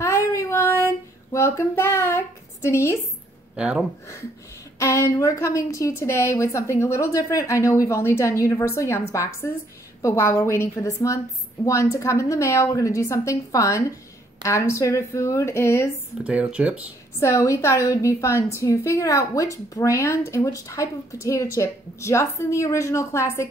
Hi everyone, welcome back. It's Denise, Adam? and we're coming to you today with something a little different. I know we've only done Universal Yums boxes, but while we're waiting for this month's one to come in the mail, we're going to do something fun. Adam's favorite food is Potato chips? So we thought it would be fun to figure out which brand and which type of potato chip, just in the original classic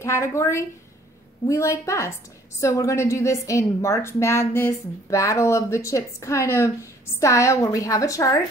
category, we like best. So we're going to do this in March Madness, Battle of the Chips kind of style where we have a chart.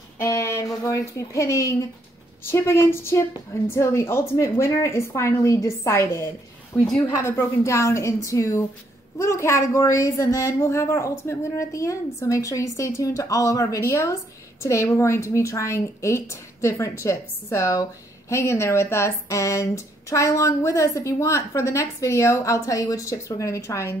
And we're going to be pitting chip against chip until the ultimate winner is finally decided. We do have it broken down into little categories and then we'll have our ultimate winner at the end. So make sure you stay tuned to all of our videos. Today we're going to be trying eight different chips. So hang in there with us and try along with us if you want. For the next video, I'll tell you which chips we're going to be trying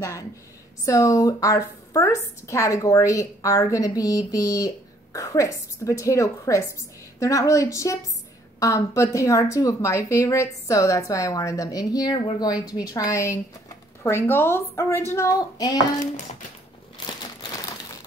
then. So our first category are going to be the crisps, the potato crisps. They're not really chips, um, but they are two of my favorites, so that's why I wanted them in here. We're going to be trying Pringles Original and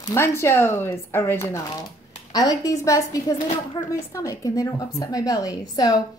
Munchos Original. I like these best because they don't hurt my stomach and they don't upset my belly. So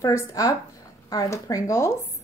first up are the Pringles.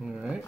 All right.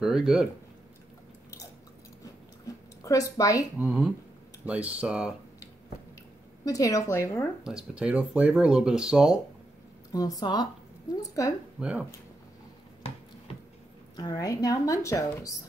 Very good. Crisp bite. Mm-hmm. Nice, uh, Potato flavor. nice potato flavor. A little bit of salt. A little salt. That's good. Yeah. All right, now Munchos.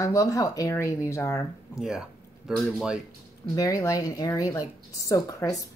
I love how airy these are. Yeah. Very light. Very light and airy, like so crisp.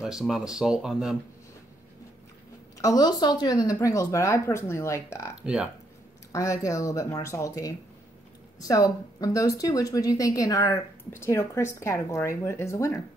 Nice amount of salt on them. A little saltier than the Pringles, but I personally like that. Yeah. I like it a little bit more salty. So, of those two, which would you think in our potato crisp category is the winner?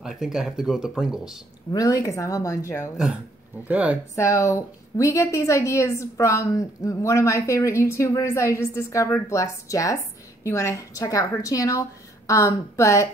I think I have to go with the Pringles. Really? Because I'm a Munchos. Okay. So we get these ideas from one of my favorite YouTubers I just discovered, Bless Jess. You want to check out her channel. Um, but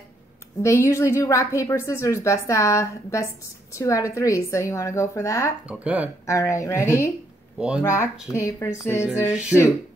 they usually do rock, paper, scissors, best uh, best two out of three. So you want to go for that? Okay. All right, ready? One. rock, two, paper, scissors, scissors, shoot.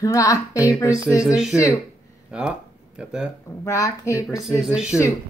shoot. rock, paper, scissors, shoot. Ah, got that? Rock, paper, Paper, scissors, scissors, shoot.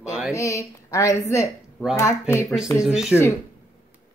Mine. All right, this is it. Rock, paper, scissors, shoot.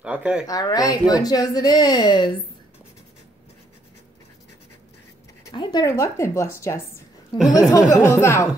Okay. All right, Thank you. Munchos it is. I had better luck than Bless Jess. Well, let's hope it holds out.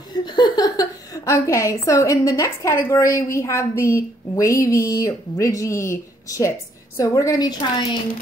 okay, so in the next category, we have the wavy, ridgy chips. So we're going to be trying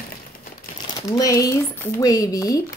Lay's Wavy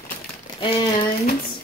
and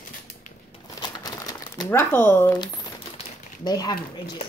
Ruffles. They have ridges.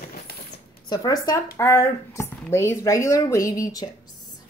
So first up are just Lay's regular wavy chips.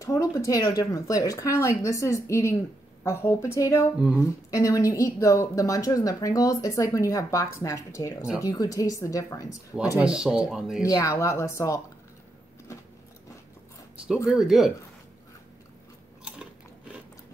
Total potato, different flavors. Kind of like this is eating a whole potato, Mm-hmm. and then when you eat the the Munchos and the Pringles, it's like when you have box mashed potatoes. Like you could taste the difference. A lot less the- salt on these. Yeah, a lot less salt. Still very good.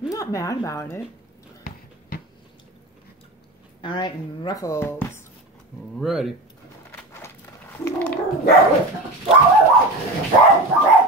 I'm not mad about it. All right, and Ruffles. Ready.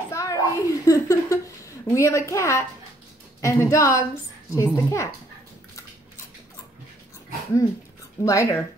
Sorry. we have a cat, and the dogs chase the cat. Mm, lighter,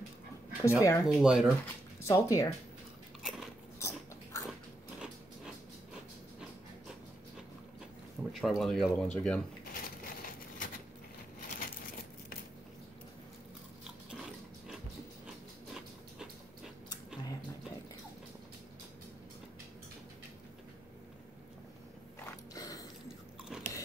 Yep, crispier, a little lighter. saltier. Let me try one of the other ones again. I have my pick.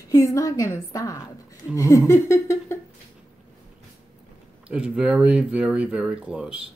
He's not gonna stop. It's very, very, very close.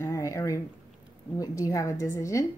All right, are we? Do you have a decision?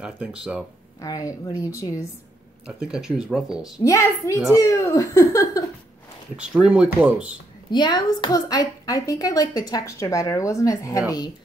I think so. All right, what do you choose? I think I choose Ruffles. Yes, me Yeah. too. Extremely close. Yeah, it was close. I I think I like the texture better. It wasn't as heavy.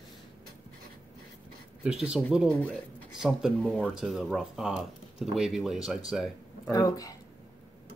There's just a little something more to the rough uh to the wavy Lay's, I'd say. Or, okay.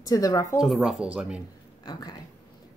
To the ruffles? To the ruffles, I mean. Okay.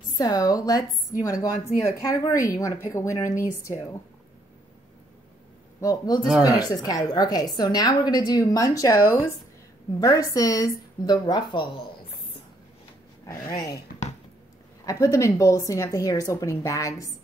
So let's, you want to go on to the other category you want to pick a winner in these two? Well, we'll just All finish right. this category. Okay, so now we're going to do Munchos versus the Ruffles. All right. I put them in bowls so you have to hear us opening bags.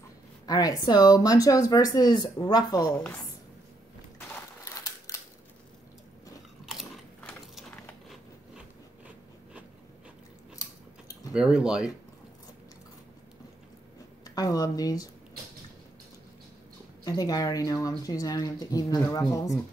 All right, so Munchos versus Ruffles. Very light. I love these. I think I already know I'm choosing. I don't have to eat another Ruffles.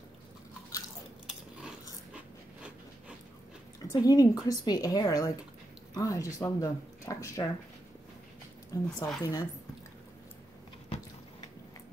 it's like eating crispy air. Like, oh, I just love the texture and the saltiness.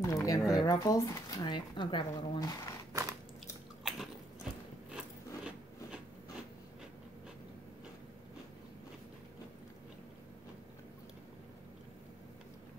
Go again right. for the Ruffles. All right, I'll grab a little one.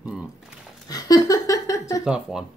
Hmm. it's a tough one.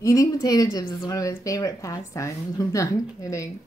Eating potato chips is one of his favorite pastimes. I'm not kidding.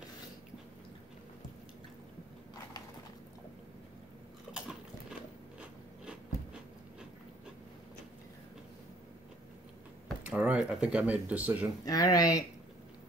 All right, I think I made a decision. All right,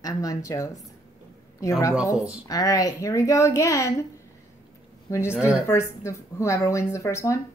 I'm Munchos. You're Ruffles? Ruffles? All right, here we go again. We just All do right. the first, the, whoever wins the first one.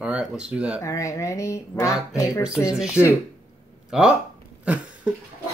All right, let's do that. All right, ready? Rock, Rock paper, paper, scissors, scissors shoot. shoot. Oh!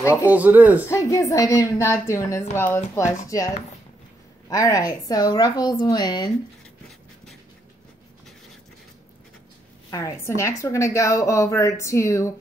Ruffles it is. I guess I am not doing as well as Bless Jess. All right, so Ruffles win. All right, so next we're going to go over to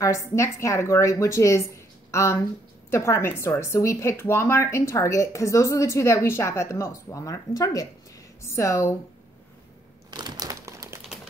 our next category, which is um, department stores. So we picked Walmart and Target because those are the two that we shop at the most, Walmart and Target. So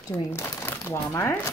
doing Walmart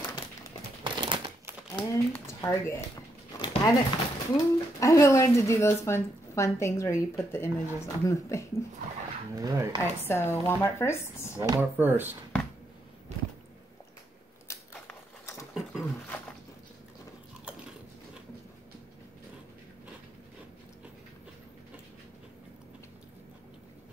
and Target. I haven't, ooh, I haven't learned to do those fun fun things where you put the images on the thing. All right. All right, so Walmart first. Walmart first.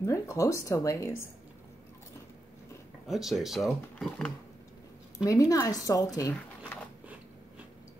Very close to Lay's. I'd say so. Maybe not as salty,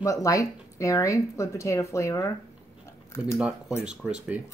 but light, airy, good potato flavor. Maybe not quite as crispy.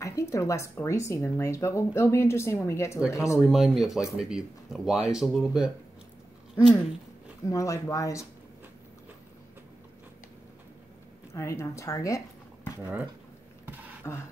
I think they're less greasy than Lay's, but we'll, it'll be interesting when we get to they Lay's. They kind of remind me of like maybe Wise a little bit. Mmm, more like Wise. All right, now Target. All right. Oh,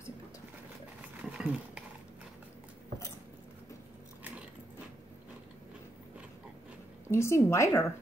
you seem whiter.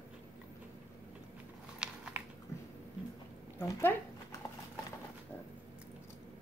Don't they?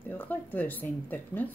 They look like they're the same thickness.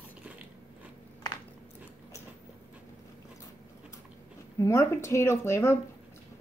More potato flavor,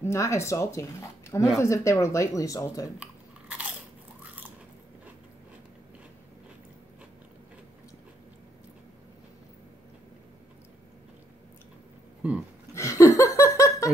not as salty. Almost yeah. as if they were lightly salted.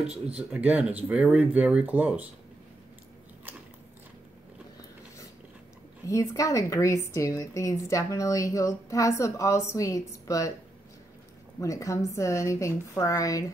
It's, it's again, it's very, very close. He's got a grease tooth. He's definitely he'll pass up all sweets, but when it comes to anything fried,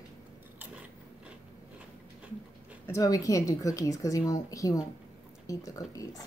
that's why we can't do cookies because he won't he won't eat the cookies.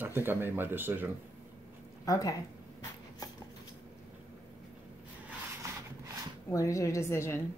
I think I made my decision. Okay. What is your decision?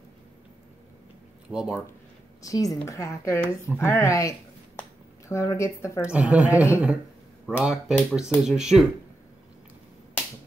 Walmart. Cheese and crackers. All right. Whoever gets the first one, ready? Rock, paper, scissors, shoot.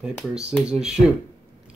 Paper, scissors, shoot.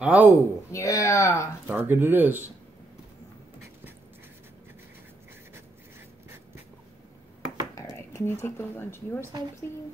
Oh! Yeah. Target it is. All right. Can you take those onto your side, please?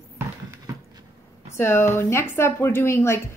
So next up, we're doing like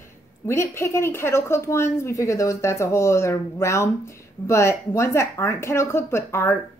we didn't pick any kettle cooked ones. We figured those that's a whole other realm. But ones that aren't kettle cooked but are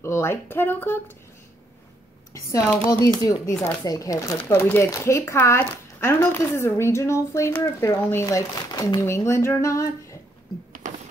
like kettle cooked. So, well, these do these are say kettle cooked, but we did Cape Cod, I don't know if this is a regional flavor, if they're only like in New England or not.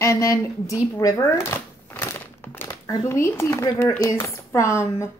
And then Deep River. I believe Deep River is from,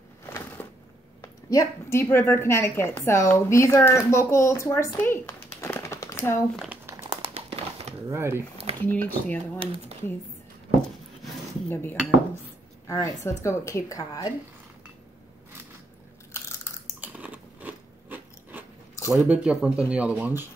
yep, Deep River, Connecticut. So these are local to our state. So Alrighty. can you reach the other ones, please? Nubby arms. All right, so let's go with Cape Cod. Quite a bit different than the other ones.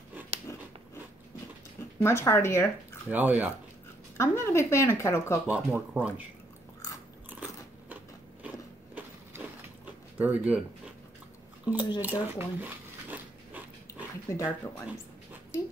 Much heartier. Yeah, oh yeah. I'm not a big fan of kettle cook. A lot more crunch. Very good. There's a dark one. I like the darker ones. See?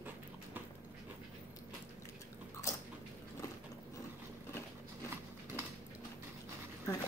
Alright.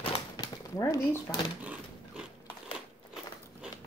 Where are from?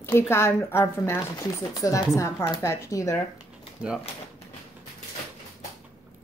Cape Cod are from Massachusetts, so that's not far fetched either. Yeah.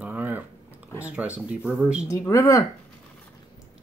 Alright. Let's try some deep rivers. Deep River.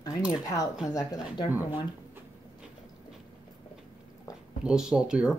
I need a palate cleanse after that darker Hmm. one. A little saltier.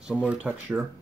Similar texture.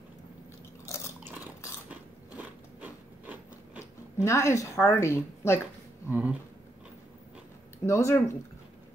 Not as hearty. Like Mm-hmm. those are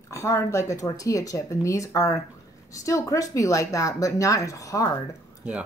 hard like a tortilla chip, and these are still crispy like that, but not as hard. Yeah.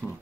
Hmm.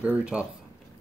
Very tough.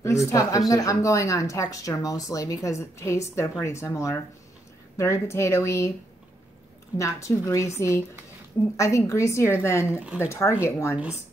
Very it's tough. I'm gonna. I'm going on texture mostly because taste they're pretty similar. Very potatoy, not too greasy. I think greasier than the Target ones.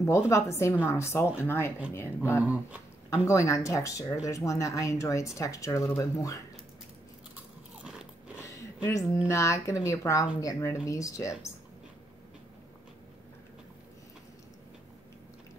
Both about the same amount of salt, in my opinion. But Mhm. I'm going on texture. There's one that I enjoy its texture a little bit more. There's not gonna be a problem getting rid of these chips.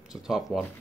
It's a tough one.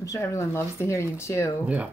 I'm sure everyone loves to hear you chew. Yeah.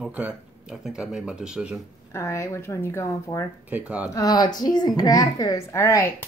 Okay, I think I made my decision. All right, which one you going for? Cape Cod. Oh, cheese and crackers. All right,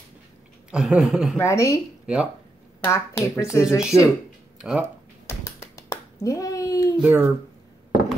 ready? yep. Rock, paper, scissors, shoot. Yep. Yay! They're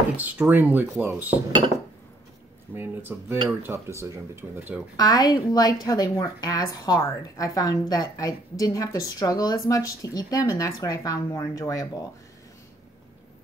extremely close. I mean, it's a very tough decision between the two. I liked how they weren't as hard. I found that I didn't have to struggle as much to eat them, and that's what I found more enjoyable.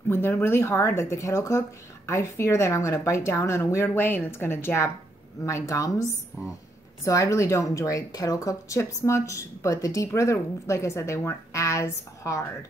When they're really hard, like the kettle cook, I fear that I'm going to bite down in a weird way and it's going to jab my gums. Mm. So I really don't enjoy kettle cooked chips much, but the deep river, like I said, they weren't as hard.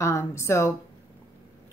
Um, so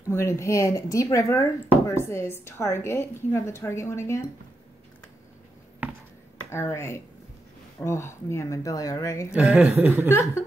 we're going to pin Deep River versus Target. Can you grab the Target one again? All right. Oh, man, my belly already hurt.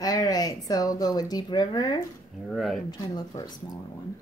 All right, so we'll go with Deep River. All right. I'm trying to look for a smaller one.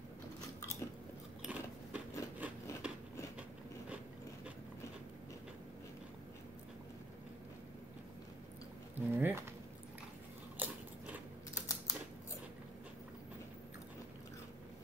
All right.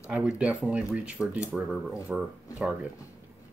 I would definitely reach for Deep River over Target.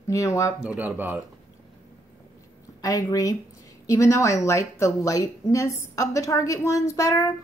You know what? No doubt about it. I agree. Even though I like the lightness of the Target ones better,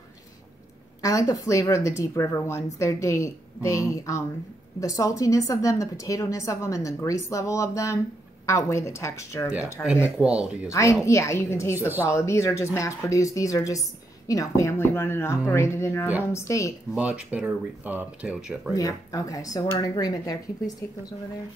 I like the flavor of the Deep River ones. They're, they they um the saltiness of them, the potato-ness of them, and the grease level of them outweigh the texture of Yeah, the Target. and the quality as I well. yeah, you can taste the quality. These are just mass produced. These are just you know family run and operated in our Mm-hmm. Yeah. home state. Much better re- uh, potato chip right yeah. here. Okay, so we're in agreement there. Can you please take those over there?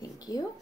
Thank you.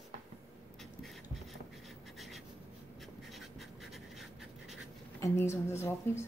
And these ones as well, please.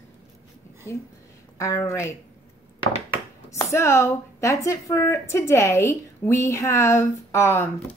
Thank you. All right. So that's it for today. We have um,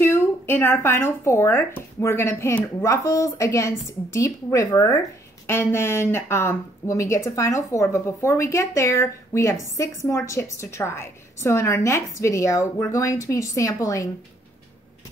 two in our final four. We're gonna pin Ruffles against Deep River. And then um, when we get to final four, but before we get there, we have six more chips to try. So in our next video, we're going to be sampling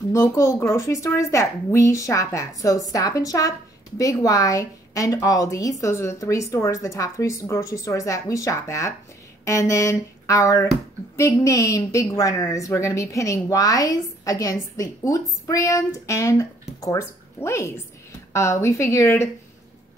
local grocery stores that we shop at. So Stop and Shop, Big Y, and Aldi's. Those are the three stores, the top three grocery stores that we shop at. And then our big name, big runners, we're going to be pinning Wise against the Utz brand and, of course, Lay's. Uh, we figured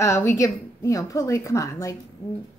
uh, we give, you know, put like, come on, like,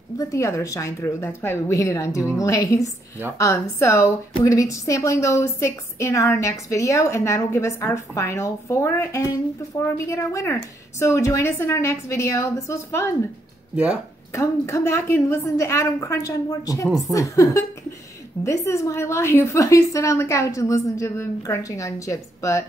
let the others shine through. That's why we waited on doing mm. Lay's. Yep. Um, so we're going to be sampling those six in our next video, and that'll give us our final four and before we get our winner. So join us in our next video. This was fun. Yeah come come back and listen to Adam crunch on more chips. this is my life. I sit on the couch and listen to them crunching on chips, but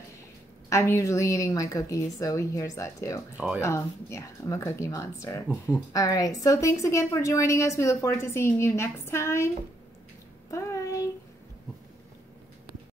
I'm usually eating my cookies, so he hears that too. Oh yeah. Um, yeah, I'm a cookie monster. All right. So thanks again for joining us. We look forward to seeing you next time.